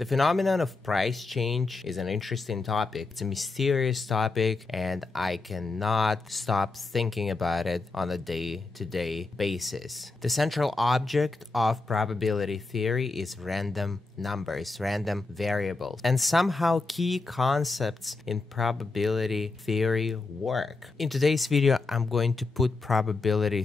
The phenomenon of price change is an interesting topic. It's a mysterious topic, and I cannot stop thinking about it on a day to day basis. The central object of probability theory is random numbers, random variables, and somehow key concepts in probability theory work. In today's video, I'm going to put probability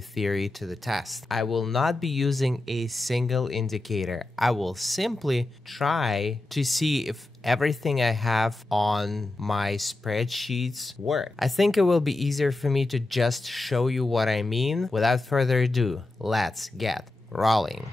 theory to the test. I will not be using a single indicator. I will simply try to see if everything I have on my spreadsheets work. I think it will be easier for me to just show you what I mean. Without further ado, let's get rolling.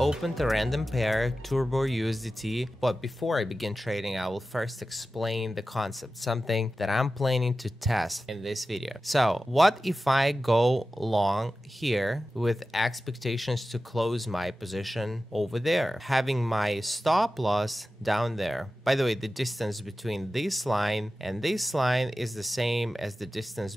Opened a random pair Turbo USDT, but before I begin trading, I will first explain the concept, something that I'm planning to test in this video. So what if I go long here with expectations to close my position over there, having my stop loss down there? By the way, the distance between this line and this line is the same as the distance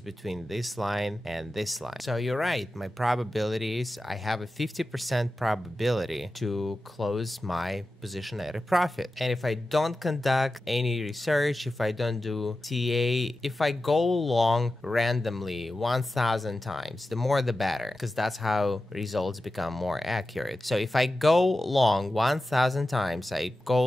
between this line and this line. So you're right, my probabilities, I have a 50% probability to close my position at a profit. And if I don't conduct any research, if I don't do TA, if I go long randomly 1000 times, the more the better, because that's how results become more accurate. So if I go long 1000 times, I go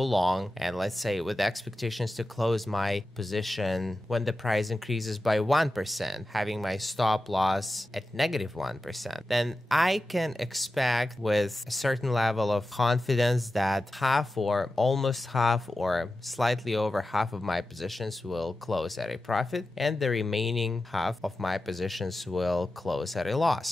long and let's say with expectations to close my position when the price increases by 1%, having my stop loss at negative 1, then I can expect with a certain level level of confidence that half or almost half or slightly over half of my positions will close at a profit and the remaining half of my positions will close at a loss.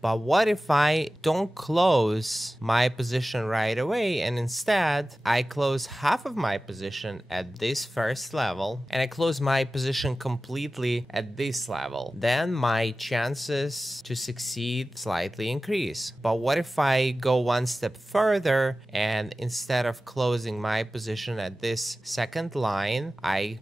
But what if I don't close my position right away and instead I close half of my position at this first level and I close my position completely at this level? Then my chances to succeed slightly increase. But what if I go one step further? and instead of closing my position at this second line, I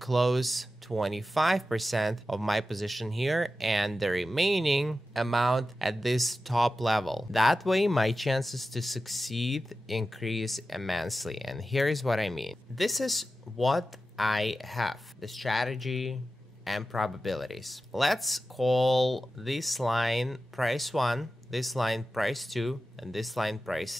close 25% of my position here and the remaining amount at this top level. That way my chances to succeed increase immensely. And here's what I mean. This is what I have. The strategy and probabilities. Let's call this line price 1 this line price 2 and this line price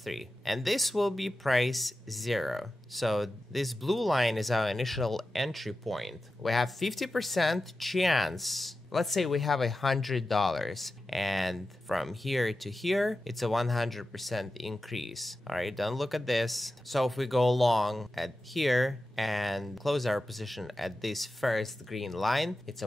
3 and this will be price 0 so this blue line is our initial entry point we have 50% chance let's say we have a hundred dollars and from here to here it's a 100% increase. All right don't look at this. So if we go along at here and close our position at this first green line it's a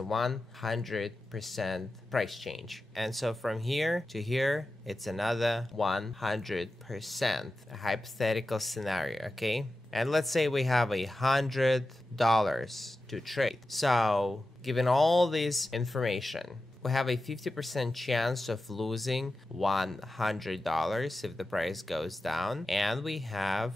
100% price change. And so from here to here it's another 100% hypothetical scenario okay? And let's say we have a hundred dollars to trade. So given all this information we have a 50% chance of losing $100 if the price goes down and we have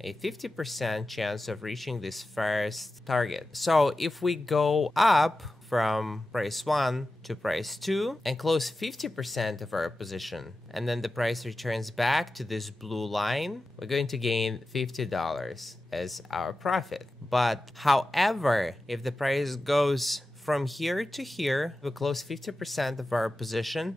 a 50% chance of reaching this first target. So if we go up from price 1 to price 2 and close 50% of our position and then the price returns back to this blue line, we're going to gain $50 as our profit. But however, if the price goes from here to here, we close 50% of our position,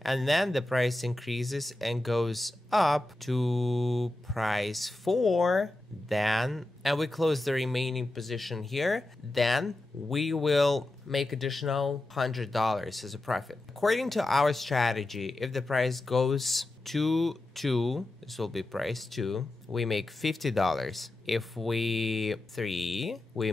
and then the price increases and goes up to price 4, then, and we close the remaining position here, then we will make additional $100 as a profit. According to our strategy, if the price goes to 2, this will be price 2, we make $50. If we 3, we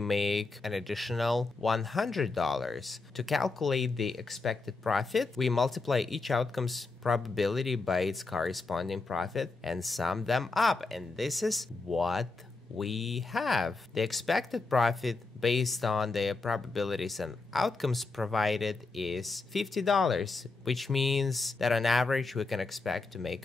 make an additional $100. To calculate the expected profit, we multiply each outcome's probability by its corresponding profit and sum them up. And this is what we have. The expected profit based on the probabilities and outcomes provided is $50, which means that on average we can expect to make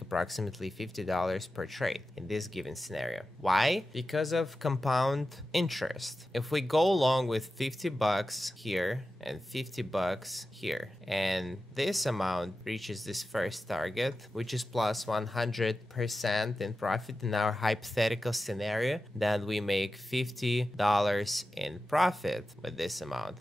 approximately $50 per trade in this given scenario. Why? Because of compound interest. If we go along with 50 bucks here and 50 bucks here. And this amount reaches this first target, which is plus 100% in profit in our hypothetical scenario, then we make $50 in profit with this amount.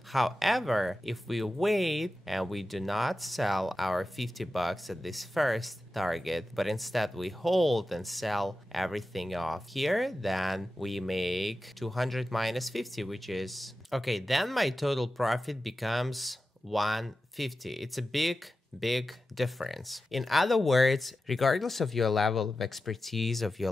However, if we wait and we do not sell our 50 bucks at this first target, but instead we hold and sell everything off here, then we make 200 minus 50, which is Okay, then my total profit becomes 150. It's a big big difference. In other words, regardless of your level of expertise, of your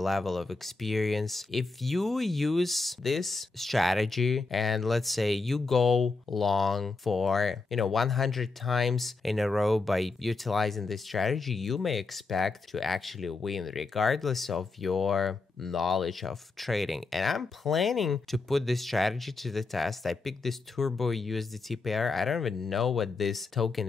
level of experience, if you use this strategy and let's say you go long for, you know, 100 times in a row by utilizing this strategy, you may expect to actually win regardless of your knowledge of trading. And i'm planning to put this strategy to the test. I picked this turbo usdt pair. I don't even know what this token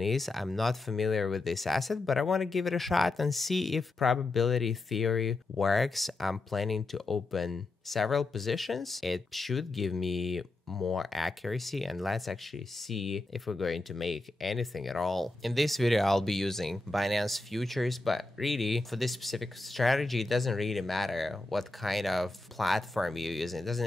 is. I'm not familiar with this asset but i want to give it a shot and see if probability theory works. I'm planning to open several positions. It should give me more accuracy and let's actually see if we're going to make anything at all. In this video, I'll be using Binance Futures, but really for this specific strategy, it doesn't really matter what kind of platform you're using. It doesn't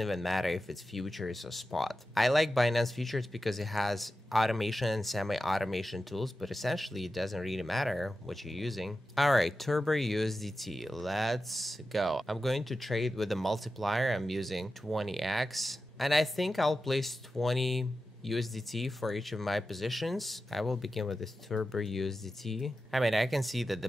even matter if it's futures or spot. I like Binance Futures because it has automation and semi-automation tools, but essentially it doesn't really matter what you're using. All right, Turbo USDT, let's go. I'm going to trade with a multiplier. I'm using 20x and I think I'll place 20 USDT for each of my positions. I will begin with this Turbo USDT. I mean, I can see that the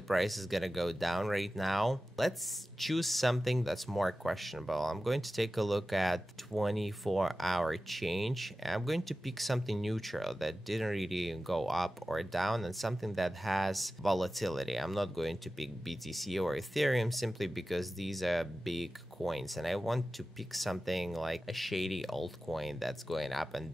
price is to go down right now. Let's choose something that's more questionable. I'm going to take a look at 24 hour change. I'm going to pick something neutral that didn't really go up or down and something that has volatility. I'm not going to pick BTC or Ethereum simply because these are big coins and I want to pick something like a shady altcoin that's going up and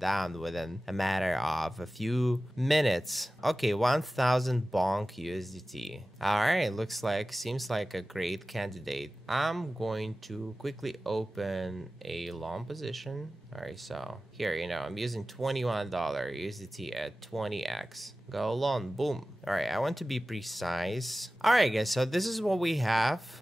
down within a matter of a few minutes. Okay, 1000 bonk USDT. All right, looks like, seems like a great candidate. I'm going to quickly open a long position. All right, so here, you know, I'm using $21 USDT at 20x. Go long, boom. All right, I want to be precise. All right, guys, so this is what we have.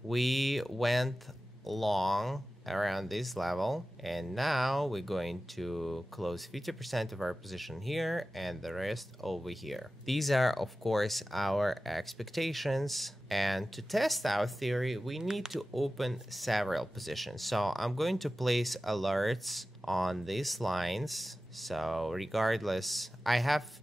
We went long around this level. And now we're going to close 50% of our position here and the rest over here. These are of course our expectations. And to test our theory we need to open several positions. So i'm going to place alerts on these lines so regardless, I have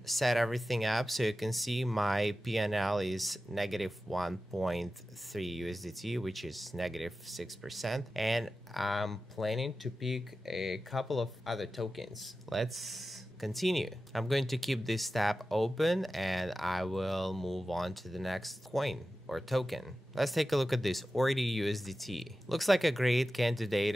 set everything up so you can see my PNL is negative 1.3 USDT, which is negative 6%. And I'm planning to pick a couple of other tokens. Let's continue. I'm going to keep this tab open and I will move on to the next coin or token. Let's take a look at this Ordi USDT. Looks like a great candidate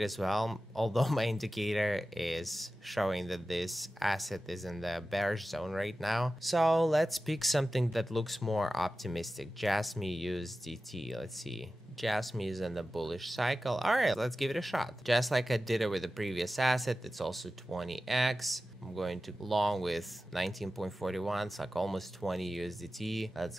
as well, although my indicator is showing that this asset is in the bearish zone right now. So let's pick something that looks more optimistic. Jasmy USDT, let's see. Jasmy is in the bullish cycle. All right, let's give it a shot. Just like I did it with the previous asset, it's also 20x. I'm going to long with 19.41, so like almost 20 USDT. Let's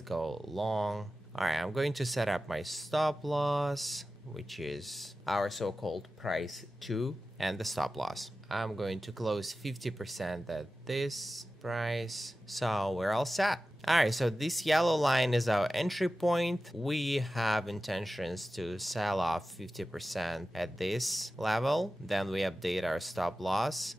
go long. All right, I'm going to set up my stop loss, which is our so-called price two and the stop loss. I'm going to close 50% at this price. So we're all set. All right, so this yellow line is our entry point. We have intentions to sell off 50% at this level. Then we update our stop loss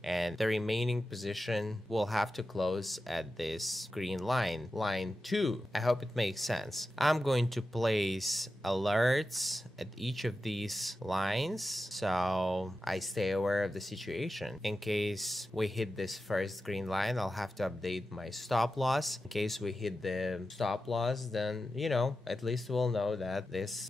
and the remaining position will have to close at this green line, line two. I hope it makes sense. I'm going to place alerts at each of these lines so I stay aware of the situation. In case we hit this first green line, I'll have to update my stop loss. In case we we hit the stop loss, then, you know, at least we'll know that this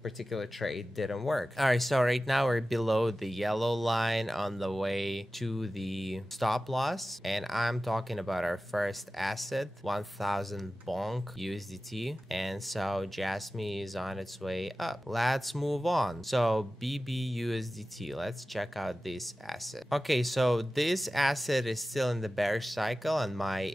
particular trade didn't work. All right, so right now we're below the yellow line on the way to the stop loss. And I'm talking about our first asset, 1000 bonk USDT. And so Jasmy is on its way up. Let's move on. So BBUSDT, let's check out this asset. Okay, so this asset is still in the bearish cycle and my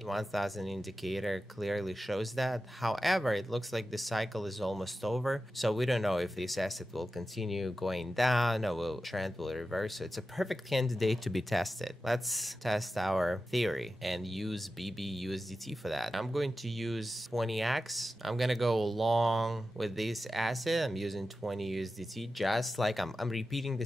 1000 indicator clearly shows that. However, it looks like the cycle is almost over. So we don't know if this asset will continue going down or will trend will reverse. So it's a perfect candidate to be tested. Let's test our theory and use BBUSDT for that. I'm going to use 20x. I'm going to go long with this asset. I'm using 20 USDT just like I'm, I'm repeating the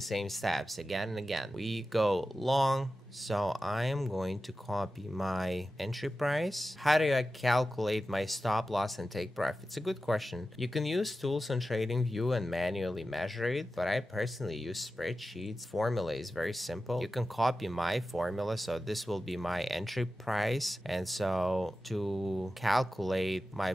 same steps again and again. We go long so I am going to copy my entry price. How do I calculate my stop loss and take profit? It's a good question. You can use tools on TradingView and manually measure it, but I personally use spreadsheets. Formula is very simple. You can copy my formula. So this will be my entry price. And so to calculate my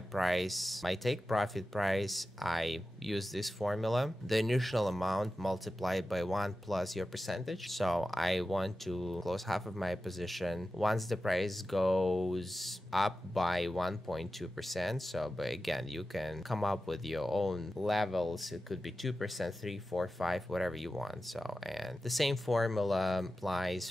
price, my take profit price, I use this formula. The initial amount multiplied by one plus your percentage. So I want to close half of my position. Once the price goes up by 1.2%. So, but again, you can come up with your own levels. It could be 2%, 3, 4, 5, whatever you want. So, and the same formula applies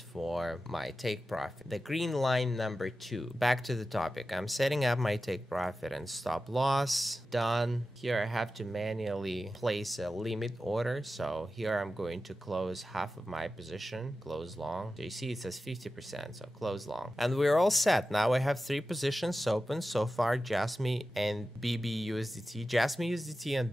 for my take profit. The green line number two, back to the topic. I'm setting up my take profit and stop loss. Done. Here I have to manually place a limit order. So here I'm going to close half of my position, close long. So you see it says 50%, so close long. And we're all set. Now I have three positions open so far, Jasmy and BBUSDT. Jasmy USDT and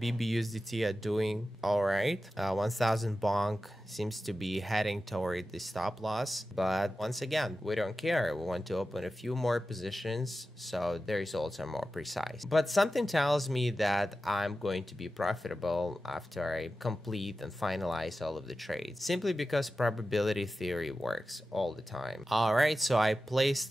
BBUSDT are doing all right. Uh, 1000 bonk seems to be heading toward the stop loss. But once again, we don't care. We want to open a few more positions so the results are more precise. But something tells me that I'm going to be profitable after I complete and finalize all of the trades simply because probability theory works all the time. All right, so I placed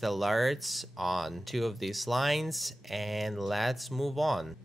alerts on two of these lines and let's move on.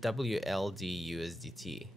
WLD USDT.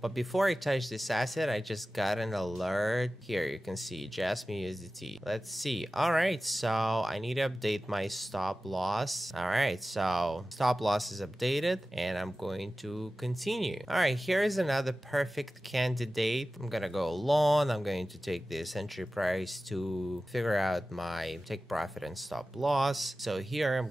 But before I touch this asset, I just got an alert. Here you can see Jasmy USDT. Let's see. All right, so I need to update my stop loss. All right, so stop loss is updated and I'm going to continue. All right, here is another perfect candidate. I'm gonna go long. I'm going to take this entry price to figure out my take profit and stop loss. So here I'm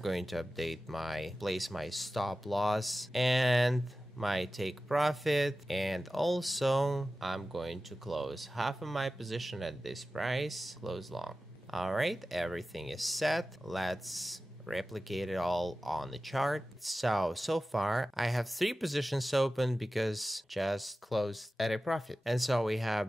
going to update my place my stop loss and my take profit and also I'm going to close half of my position at this price. Close long. All right everything is set. Let's replicate it all on the chart. So, so far I have three positions open because just closed at a profit. And so we have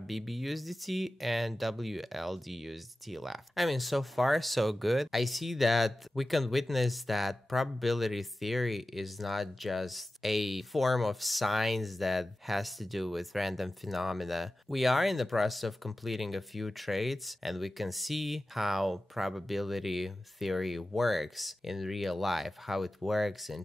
BBUSDT and WLDUSDT left. I mean, so far so good. I see that we can witness that probability theory is not just a form of science that has to do with random phenomena. We are in the process of completing a few trades and we can see how probability theory works in real life, how it works in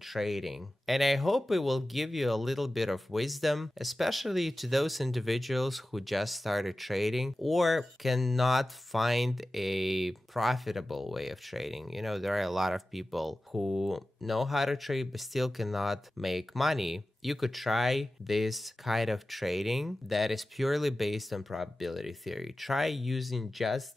trading. And I hope it will give you a little bit of wisdom, especially to those individuals who just started trading or cannot find a profitable way of trading. You know, there are a lot of people who know how to trade but still cannot make money you could try this kind of trading that is purely based on probability theory. Try using just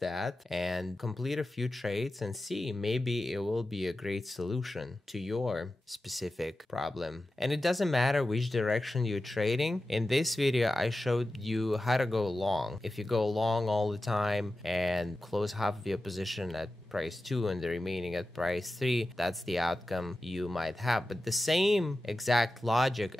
that and complete a few trades and see maybe it will be a great solution to your specific problem. And it doesn't matter which direction you're trading. In this video, I showed you how to go long. If you go long all the time and close half of your position at price 2 and the remaining at price 3, that's the outcome you might have. But the same exact logic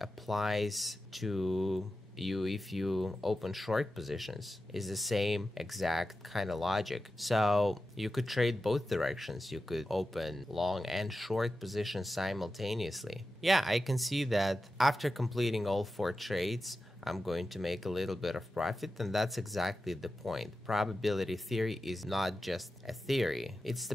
applies to you if you open short positions. Is the same exact kind of logic. So you could trade both directions. You could open long and short positions simultaneously. Yeah i can see that after completing all four trades I'm going to make a little bit of profit. And that's exactly the point. Probability theory is not just a theory. It's the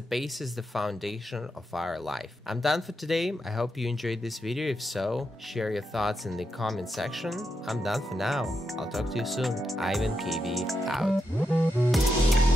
basis, the foundation of our life. I'm done for today. I hope you enjoyed this video. If so, share your thoughts in the comment section. I'm done for now. I'll talk to you soon. Ivan KV out.